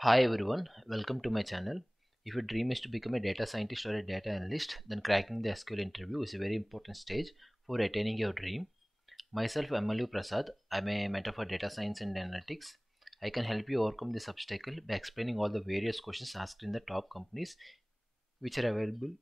Hi everyone, welcome to my channel. If your dream is to become a data scientist or a data analyst, then cracking the SQL interview is a very important stage for attaining your dream. Myself, MLV Prasad, I'm a mentor for data science and analytics. I can help you overcome this obstacle by explaining all the various questions asked in the top companies which are available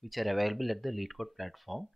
which are available at the LeetCode platform.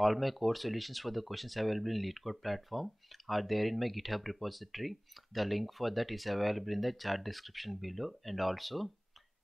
All my code solutions for the questions available in LeetCode platform are there in my GitHub repository. The link for that is available in the chat description below and also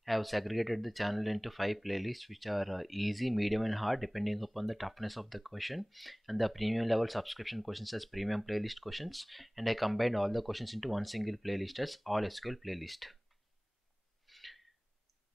I have segregated the channel into five playlists which are uh, easy, medium and hard depending upon the toughness of the question and the premium level subscription questions as premium playlist questions and I combined all the questions into one single playlist as all SQL playlist.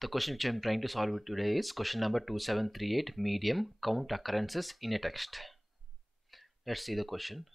The question which I am trying to solve today is question number 2738 medium count occurrences in a text. Let's see the question.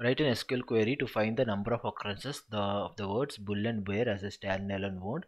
Write an SQL query to find the number of occurrences the, of the words bull and bear as a standalone word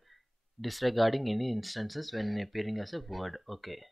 disregarding any instances when appearing as a word. Okay.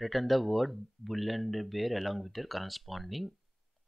Return the word bull and bear along with their corresponding.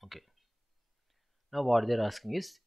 Okay. Now what they're asking is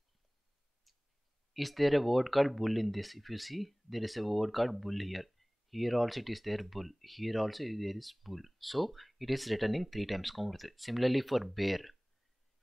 is there a word called bull in this? If you see there is a word called bull here. Here also it is there bull. Here also there is bull. So it is returning three times. Count similarly for bear.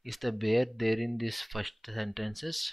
Is the bear there in this first sentences?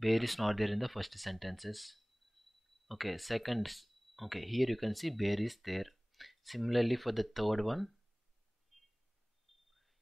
Bear is not there in the first sentences. Okay second okay here you can see bear is there. Similarly for the third one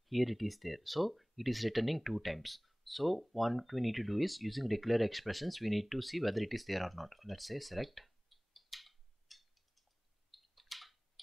here it is there. So it is returning two times so what we need to do is using regular expressions we need to see whether it is there or not. Let's say select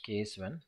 case 1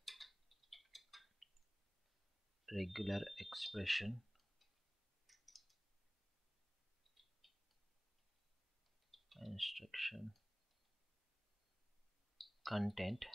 regular expression. Instruction. Content.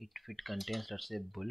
If it contains let's say bull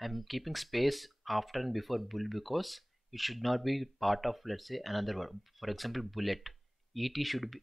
I'm keeping space after and before bull because it should not be part of let's say another word. For example bullet. Et should be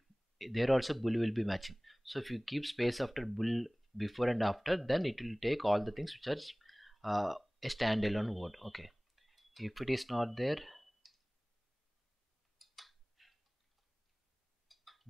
there also bull will be matching. So if you keep space after bull before and after then it will take all the things which are uh, a standalone word. Okay. If it is not there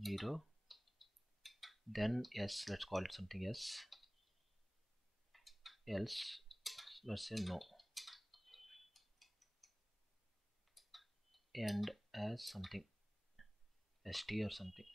0 then yes let's call it something else. Else let's say no and as something st or something.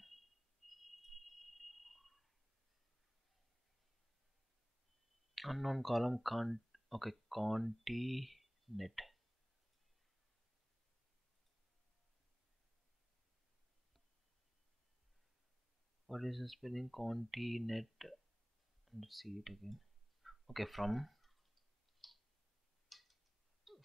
unknown column can't okay conti net what is the spelling? conti net let's see it again. Okay from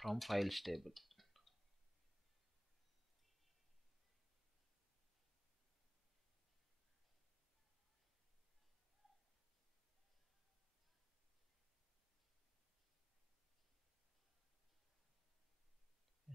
from files table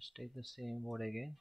let's take the same word again.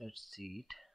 Let's see it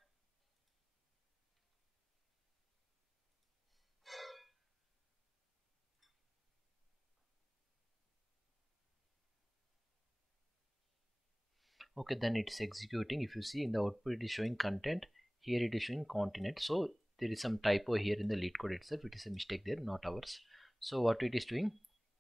okay then it's executing. If you see in the output it is showing content. Here it is showing continent. So there is some typo here in the LeetCode itself. It is a mistake there not ours. So what it is doing?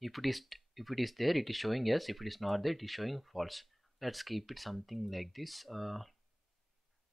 If it is if it is there it is showing yes. If it is not there it is showing false. Let's keep it something like this. Uh,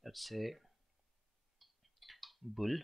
let's say bull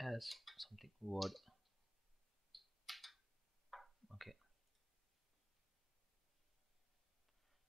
as something word okay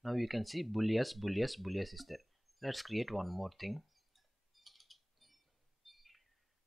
now you can see bullius bullius bullius is there. Let's create one more thing.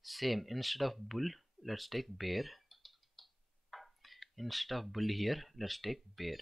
Same instead of bull let's take bear. Instead of bull here let's take bear.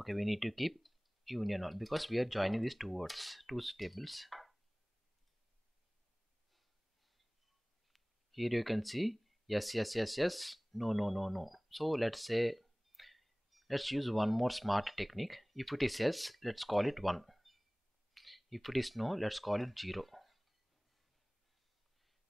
Okay we need to keep union all because we are joining these two words two tables. Here you can see yes yes yes yes. No no no no. So let's say let's use one more smart technique. If it is yes let's call it 1 if it is no let's call it 0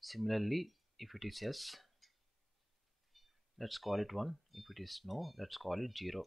similarly if it is yes let's call it 1 if it is no let's call it 0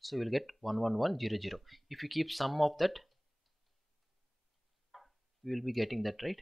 so we'll get 11100 if you keep sum of that we will be getting that right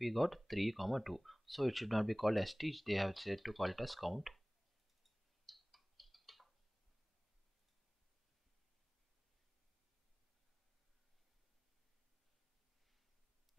we got 3 comma 2 so it should not be called st they have said to call it as count.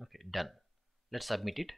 Okay done. Let's submit it.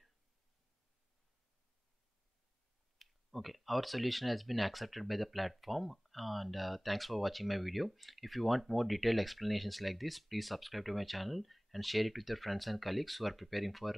Okay our solution has been accepted by the platform and uh, thanks for watching my video. If you want more detailed explanations like this please subscribe to my channel and share it with your friends and colleagues who are preparing for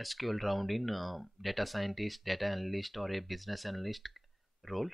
SQL round in uh, data scientist data analyst or a business analyst role.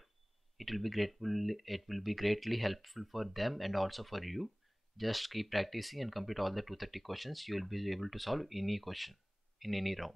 It will be grateful it will be greatly helpful for them and also for you. Just keep practicing and complete all the 230 questions. You will be able to solve any question in any round.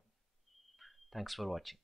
Thanks for watching